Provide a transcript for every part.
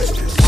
justice.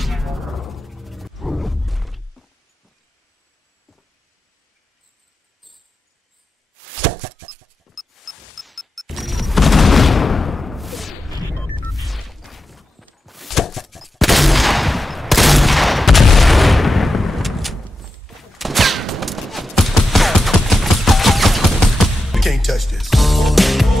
Can't touch this.